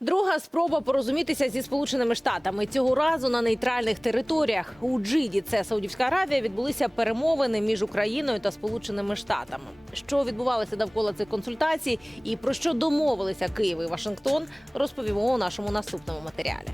Друга спроба порозумітися зі сполученими штатами цього разу на нейтральних територіях у Джиді, це Саудівська Аравія, відбулися перемовини між Україною та Сполученими Штатами. Що відбувалося довкола цих консультацій, і про що домовилися Київ і Вашингтон, розповімо у нашому наступному матеріалі.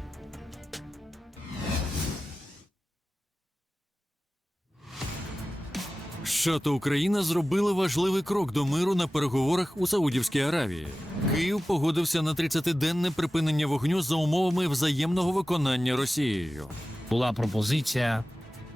США та Україна зробили важливий крок до миру на переговорах у Саудівській Аравії. Київ погодився на 30-денне припинення вогню за умовами взаємного виконання Росією. була пропозиція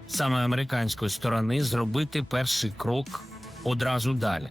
саме американської сторони зробити перший крок одразу далі,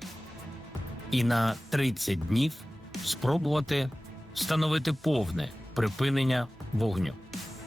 і на 30 днів спробувати встановити повне припинення вогню.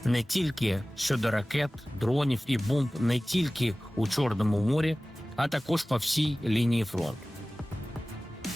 Не тільки щодо ракет, дронів і бомб, не тільки у Чорному морі, а також по всій лінії фронту.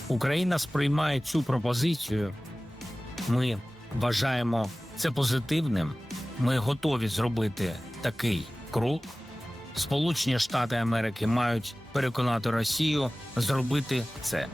Україна сприймає цю пропозицію. Ми вважаємо це позитивним. Ми готові зробити такий крок. Сполучені Штати Америки мають переконати Росію зробити це.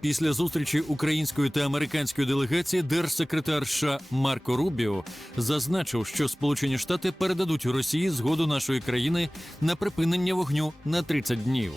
Після зустрічі української та американської делегації держсекретар США Марко Рубіо зазначив, що Сполучені Штати передадуть Росії згоду нашої країни на припинення вогню на 30 днів.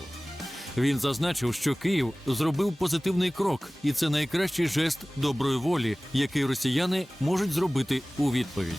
Він зазначив, що Київ зробив позитивний крок, і це найкращий жест доброї волі, який росіяни можуть зробити у відповідь.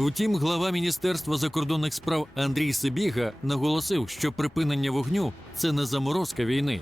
Втім, глава Міністерства закордонних справ Андрій Сибіга наголосив, що припинення вогню це не заморозка війни,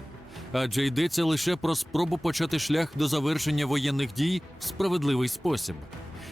адже йдеться лише про спробу почати шлях до завершення воєнних дій в справедливий спосіб.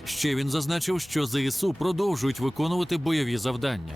Ще він зазначив, що ЗСУ продовжують виконувати бойові завдання.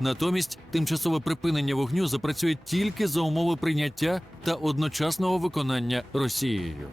Натомість тимчасове припинення вогню запрацює тільки за умови прийняття та одночасного виконання Росією.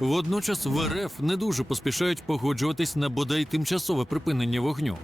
Водночас в РФ не дуже поспішають погоджуватись на бодай тимчасове припинення вогню.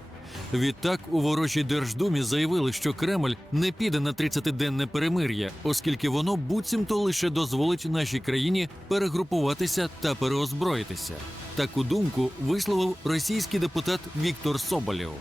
Відтак у ворожій Держдумі заявили, що Кремль не піде на 30-денне перемир'я, оскільки воно буцімто лише дозволить нашій країні перегрупуватися та переозброїтися. Таку думку висловив російський депутат Віктор Соболєв.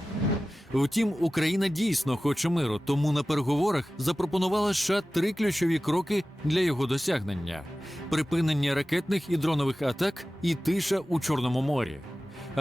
Втім, Україна дійсно хоче миру, тому на переговорах запропонувала США три ключові кроки для його досягнення: припинення ракетних і дронових атак і тиша у Чорному морі.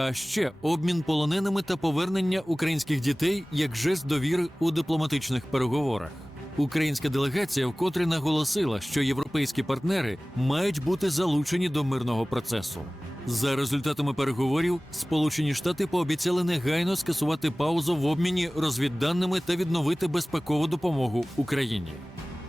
А ще обмін полоненими та повернення українських дітей як жест довіри у дипломатичних переговорах. Українська делегація вкотре наголосила, що європейські партнери мають бути залучені до мирного процесу. За результатами переговорів, Сполучені Штати пообіцяли негайно скасувати паузу в обміні розвідданими та відновити безпекову допомогу Україні.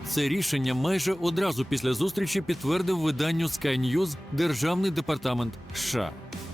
Це рішення майже одразу після зустрічі підтвердив виданню Sky News Державний департамент США.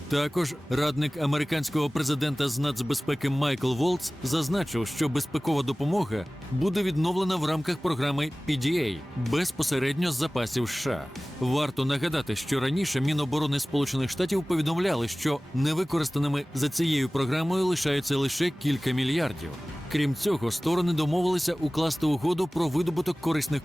Також радник американського президента з нацбезпеки Майкл Волц зазначив, що безпекова допомога буде відновлена в рамках програми PDA безпосередньо з запасів США. Варто нагадати, що раніше Міноборони Сполучених Штатів повідомляли, що невикористаними за цією програмою лишаються лише кілька мільярдів. Крім цього, сторони домовилися укласти угоду про видобуток корисних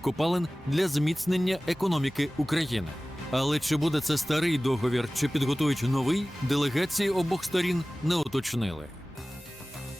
копалин для зміцнення економіки України. Але чи буде це старий договір, чи підготують новий, делегації обох сторін не уточнили.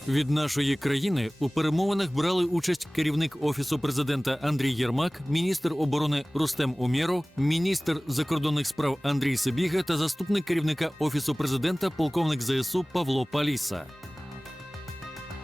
Від нашої країни у перемовинах брали участь керівник офісу президента Андрій Єрмак, міністр оборони Рустем Умєров, міністр закордонних справ Андрій Сибіга та заступник керівника офісу президента, полковник ЗСУ Павло Паліса.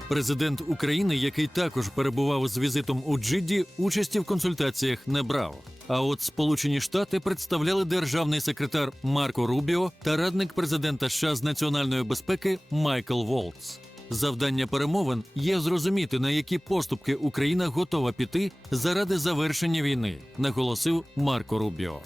Президент України, який також перебував з візитом у Джидді, участі в консультаціях не брав. А от Сполучені Штати представляли державний секретар Марко Рубіо та радник президента США з національної безпеки Майкл Волц. Завдання перемовин є зрозуміти, на які поступки Україна готова піти заради завершення війни, наголосив Марко Рубіо.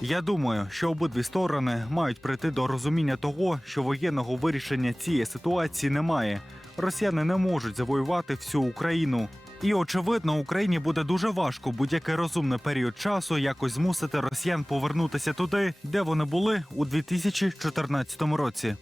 Я думаю, що обидві сторони мають прийти до розуміння того, що воєнного вирішення цієї ситуації немає. Росіяни не можуть завоювати всю Україну. І очевидно, Україні буде дуже важко будь-який розумний період часу якось змусити росіян повернутися туди, де вони були у 2014 році.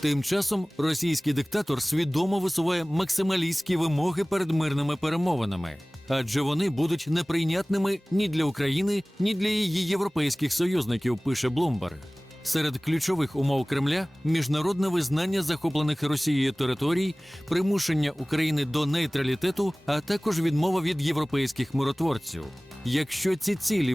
Тим часом російський диктатор свідомо висуває максималістські вимоги перед мирними перемовинами, адже вони будуть неприйнятними ні для України, ні для її європейських союзників. Пише Блумберг. Серед ключових умов Кремля міжнародне визнання захоплених Росією територій, примушення України до нейтралітету, а також відмова від європейських миротворців. Якщо ці цілі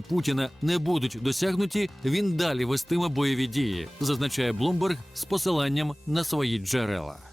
Путіна не будуть досягнуті, він далі вестиме бойові дії, зазначає Блумберг з посиланням на свої джерела.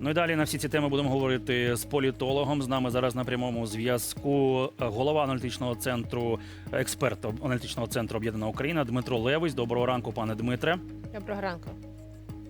Ну і далі на всі ці теми будемо говорити з політологом. З нами зараз на прямому зв'язку голова аналітичного центру, експерт аналітичного центру Об'єднана Україна Дмитро Левись. Доброго ранку, пане Дмитре. Доброго ранку.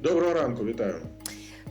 Доброго ранку, вітаю.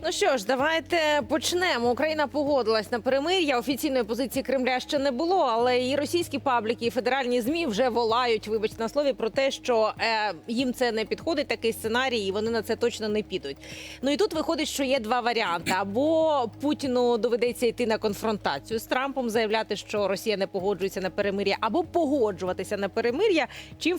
Ну що ж, давайте почнемо. Україна погодилась на перемир'я. Офіційної позиції Кремля ще не було, але і російські пабліки, і федеральні змі вже волають, вибачте на слові, про те, що е, їм це не підходить, такий сценарій, і вони на це точно не підуть. Ну і тут виходить, що є два варіанти: або Путіну доведеться йти на конфронтацію з Трампом, заявляти, що Росія не погоджується на перемир'я, або погоджуватися на перемир'я, чим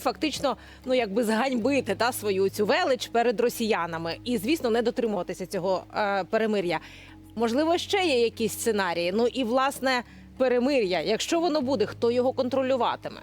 фактично ну якби зганьбити та свою цю велич перед росіянами, і звісно, не дотримуватися цього перемир'я. Можливо, ще є якісь сценарії. Ну і власне перемир'я. Якщо воно буде, хто його контролюватиме?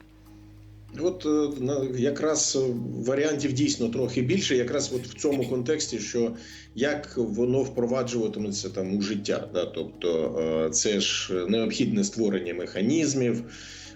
От е, якраз е, варіантів дійсно трохи більше, якраз от в цьому контексті, що як воно впроваджуватиметься там у життя. Да? Тобто е, це ж необхідне створення механізмів,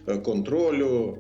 е, контролю.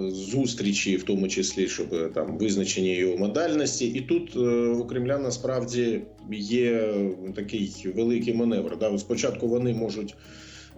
Е, Зустрічі, в тому числі, щоб е, там визначені його модальності, і тут е, у Кремля насправді є такий великий маневр. Да? Спочатку вони можуть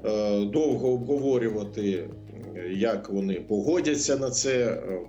е, довго обговорювати, е, як вони погодяться на це, е,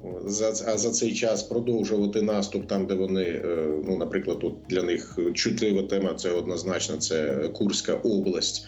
а за цей час продовжувати наступ там, де вони, е, ну, наприклад, тут для них чутлива тема це однозначно це Курська область,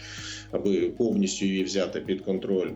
аби повністю її взяти під контроль.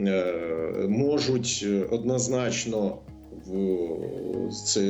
Е, Можуть е, однозначно це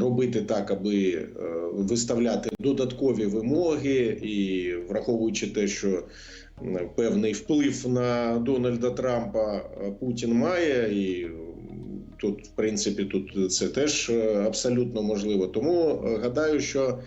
робити так, аби е, виставляти додаткові вимоги, і враховуючи те, що певний вплив на Дональда Трампа Путін має, і тут, в принципі, тут це теж абсолютно можливо. Тому гадаю, що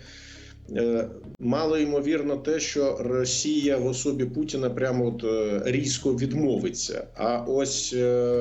мало ймовірно те, що Росія в особі Путіна прямо от е, різко відмовиться. А ось е,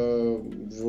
в,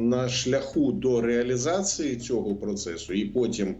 на шляху до реалізації цього процесу, і потім.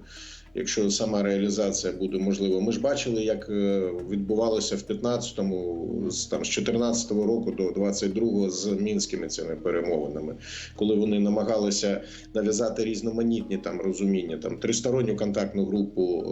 Якщо сама реалізація буде можлива, ми ж бачили, як е, відбувалося в 15-му, з там з 14-го року до 22-го з мінськими цими перемовинами, коли вони намагалися нав'язати різноманітні там розуміння, там тристоронню контактну групу,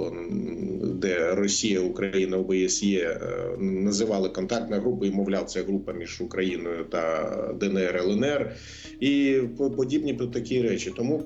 де Росія, Україна, ОБСЄ е, називали контактна група, і мовляв, це група між Україною та ДНР ЛНР і по- подібні такі речі. Тому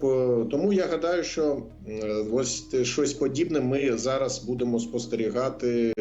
тому я гадаю, що е, ось те- щось подібне ми зараз будемо спостерігати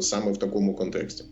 саме в такому контексті.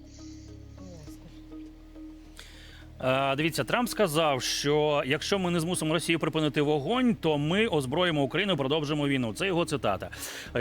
Е, Дивіться, Трамп сказав, що якщо ми не змусимо Росію припинити вогонь, то ми озброїмо Україну, продовжимо війну. Це його цитата.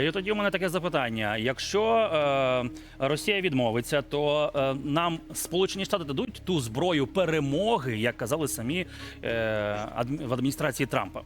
І тоді у мене таке запитання: якщо е, Росія відмовиться, то е, нам Сполучені Штати дадуть ту зброю перемоги, як казали самі е, в адміністрації Трампа.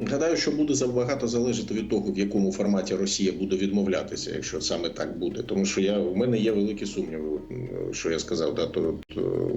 Гадаю, що буде забагато залежати від того, в якому форматі Росія буде відмовлятися, якщо саме так буде. Тому що я в мене є великі сумніви, що я сказав, да, то, то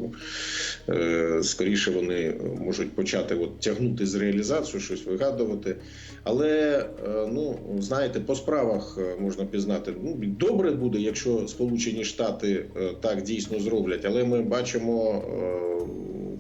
е, скоріше вони можуть почати от, тягнути з реалізацію, щось вигадувати. Але е, ну знаєте, по справах е, можна пізнати. Ну добре буде, якщо Сполучені Штати е, так дійсно зроблять, але ми бачимо е,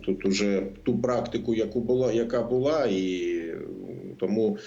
тут уже ту практику, яку була, яка була, і тому.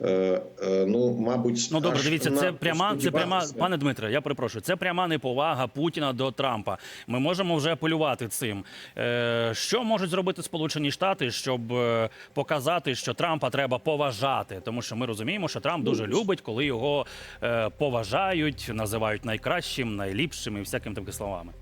е, е, Ну, мабуть, Ну добре, дивіться, це пряма, це пряма, пане Дмитре. Я перепрошую. Це пряма неповага Путіна до Трампа. Ми можемо вже апелювати цим. Е, що можуть зробити Сполучені Штати, щоб е, показати, що Трампа треба поважати? Тому що ми розуміємо, що Трамп дуже любить, коли його е, поважають, називають найкращим, найліпшим і всяким такими словами.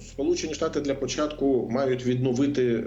Сполучені Штати для початку мають відновити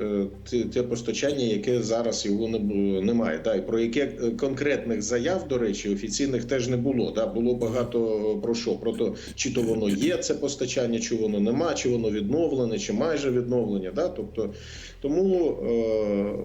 те, те постачання, яке зараз його не немає. Да, і про яке е, конкретних заяв, до речі, офіційних теж не було. Да, було багато е, про що? Про то, чи то воно є це постачання, чи воно нема, чи воно відновлене, чи майже відновлення. Да? Тобто, тому е,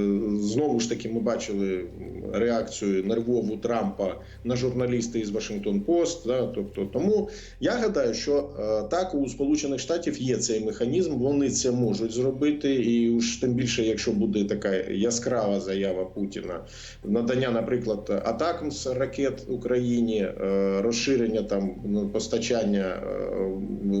знову ж таки ми бачили реакцію нервову Трампа на журналіста із Вашингтон Пост. Да? Тобто, тому я гадаю, що так у Сполучених Штатів кроків. Є цей механізм. Вони це можуть зробити, і уж тим більше, якщо буде така яскрава заява Путіна, надання, наприклад, атак з ракет Україні, е, розширення там ну, постачання е,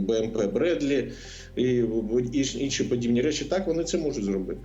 БМП Бредлі і, і інші подібні речі, так вони це можуть зробити.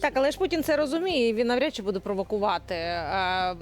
Так, але ж Путін це розуміє. і Він навряд чи буде провокувати е,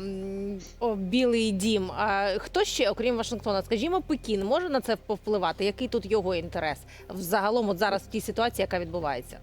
о, Білий Дім. А хто ще, окрім Вашингтона, скажімо, Пекін може на це повпливати? Який тут його інтерес взагалом, от зараз в тій ситуації, яка відбувається?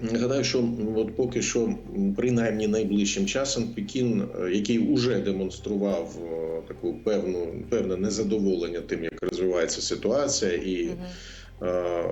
Гадаю, що от поки що, принаймні найближчим часом, Пекін, е, який уже демонстрував е, таку певну певне незадоволення тим, як розвивається ситуація, і угу. е,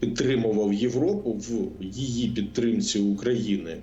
підтримував Європу в її підтримці України.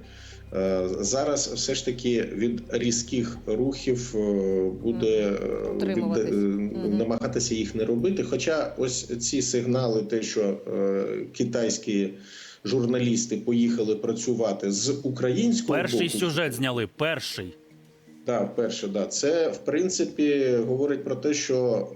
Е, Зараз все ж таки від різких рухів е, буде е, від, намагатися їх не робити. Хоча ось ці сигнали, те, що китайські журналісти поїхали працювати з українського Перший боку, сюжет зняли. Перший. Так, перше, да. Це в принципі говорить про те, що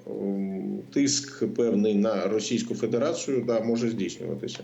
тиск певний на Російську Федерацію да, може здійснюватися.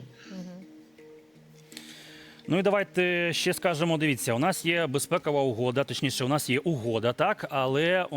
Ну і давайте ще скажемо. Дивіться, у нас є безпекова угода, точніше, у нас є угода, так, але е,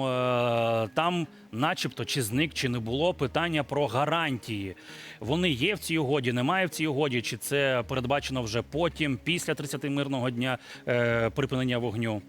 там, начебто, чи зник, чи не було питання про гарантії. Вони є в цій угоді, немає в цій угоді, чи це передбачено вже потім, після 30 мирного дня е, припинення вогню.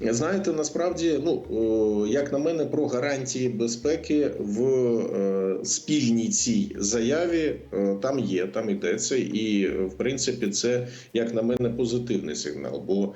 Знаєте, насправді, ну як на мене, про гарантії безпеки в е, спільній цій заяві е, там є, там йдеться, і в принципі це як на мене позитивний сигнал. Бо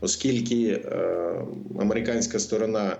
оскільки е, американська сторона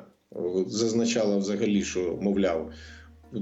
зазначала взагалі, що мовляв.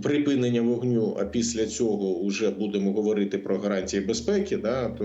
Припинення вогню, а після цього вже будемо говорити про гарантії безпеки. Да, то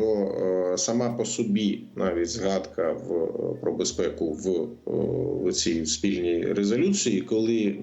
е, сама по собі навіть згадка в е, про безпеку в, е, в цій спільній резолюції, коли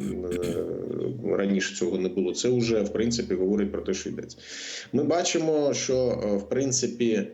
раніше цього не було, це вже в принципі говорить про те, що йдеться. Ми бачимо, що в принципі.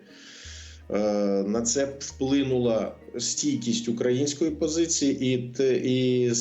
На це вплинула стійкість української позиції і, і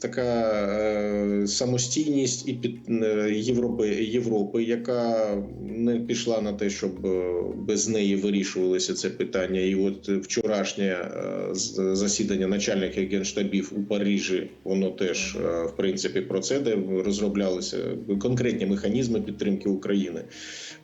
така е, самостійність і під е, Європи, Європи, яка не пішла на те, щоб е, без неї вирішувалося це питання. І от вчорашнє е, засідання начальників генштабів у Парижі, воно теж е, в принципі про це, де розроблялися конкретні механізми підтримки України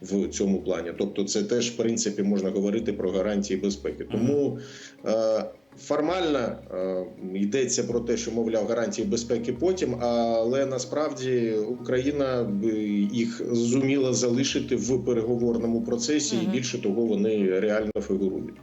в цьому плані. Тобто, це теж в принципі можна говорити про гарантії безпеки. Тому е, формально е, йдеться про те, що мовляв гарантії безпеки потім, але насправді Україна б їх зуміла залишити в переговорному процесі, і більше того, вони реально фігурують.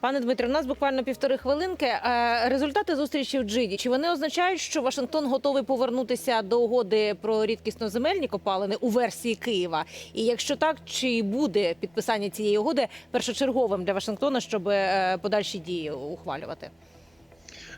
Пане Дмитре, у нас буквально півтори хвилинки. Е, Результати зустрічі в Джиді чи вони означають, що Вашингтон готовий повернутися до угоди про рідкісноземельні копалини у версії Києва? І якщо так, чи буде підписання цієї угоди першочерговим для Вашингтона, щоб е, подальші дії ухвалювати?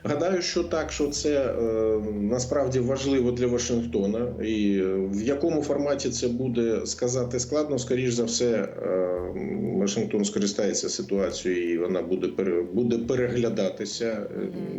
Гадаю, що так, що це е, насправді важливо для Вашингтона, і е, в якому форматі це буде сказати складно. Скоріш за все, е, Вашингтон скористається ситуацією, і вона буде буде переглядатися.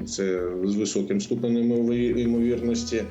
Це з високим ступенем ймові- ймовірності.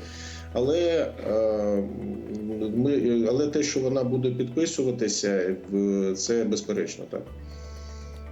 Але, ми, але те, що вона буде підписуватися, це безперечно так.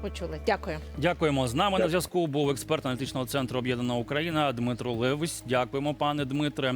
Почули. Дякую. Дякуємо. З нами на зв'язку був експерт аналітичного центру Об'єднана Україна Дмитро Левись. Дякуємо, пане Дмитре.